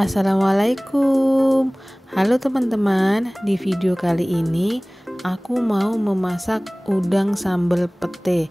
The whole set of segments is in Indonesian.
Assalamualaikum. Halo teman-teman Di video kali ini Aku mau memasak udang sambal pete.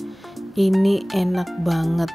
Ini enak banget.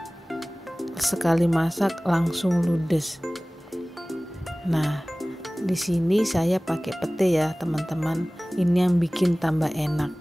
Sekali masak langsung ludes. Nah di sini saya pakai pete ya teman-teman. Ini yang bikin tambah enak.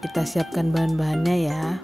Kita siapkan bahan-bahannya ya.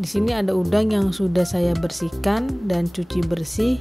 Di sini ada udang yang sudah saya bersihkan dan cuci bersih.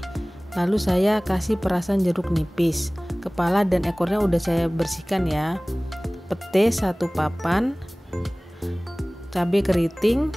Lalu saya kasih perasan jeruk nipis. Kepala dan ekornya udah saya bersihkan ya. Pete satu papan. Cabai keriting,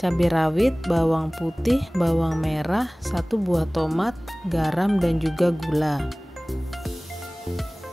cabai rawit, bawang putih, bawang merah, satu buah tomat, garam dan juga gula.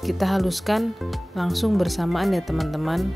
Kita haluskan langsung bersamaan ya teman-teman.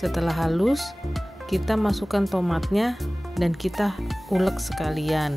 Setelah halus, kita masukkan tomatnya dan kita ulek sekalian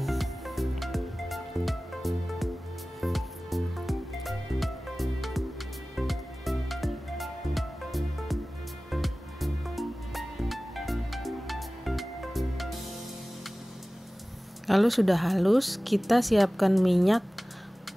Lalu sudah halus, kita siapkan minyak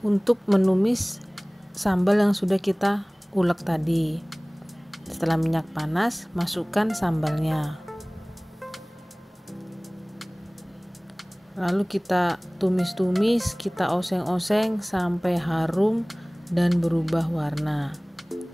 untuk menumis sambal yang sudah kita ulek tadi. Setelah minyak panas, masukkan sambalnya. lalu kita tumis-tumis kita oseng-oseng sampai harum dan berubah warna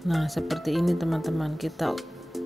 nah seperti ini teman-teman kita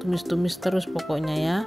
tumis-tumis terus pokoknya ya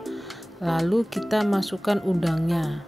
lalu kita masukkan udangnya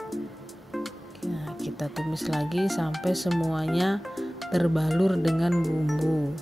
kita tumis lagi sampai semuanya terbalur dengan bumbu.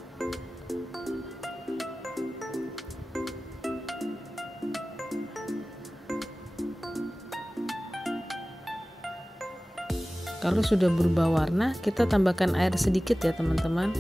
Kalau sudah berubah warna kita tambahkan air sedikit ya teman-teman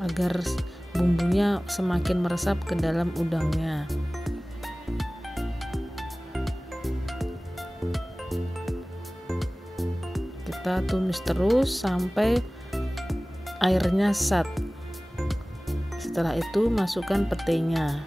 agar bumbunya semakin meresap ke dalam udangnya kita tumis terus sampai airnya sat. Setelah itu masukkan petenya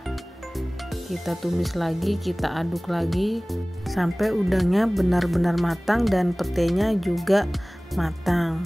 kita tumis lagi kita aduk lagi sampai udangnya benar-benar matang dan petenya juga matang.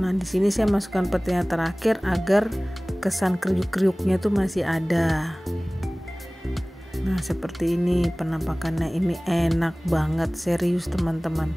Nah di sini saya masukkan petenya terakhir agar kesan kriuk-kriuknya itu masih ada. Nah seperti ini penampakannya. Ini enak banget serius teman-teman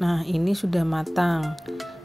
nah ini sudah matang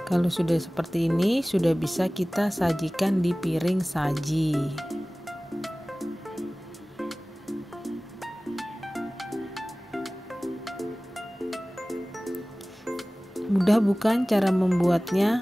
kalau sudah seperti ini, sudah bisa kita sajikan di piring saji. Mudah bukan cara membuatnya?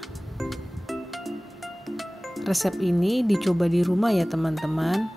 Resep ini dicoba di rumah ya teman-teman.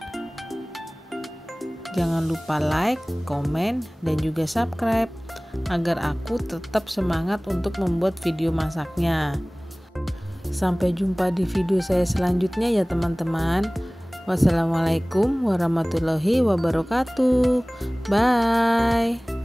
Jangan lupa like, komen, dan juga subscribe agar aku tetap semangat untuk membuat video masaknya. Sampai jumpa di video saya selanjutnya ya teman-teman. Wassalamualaikum warahmatullahi wabarakatuh. Bye.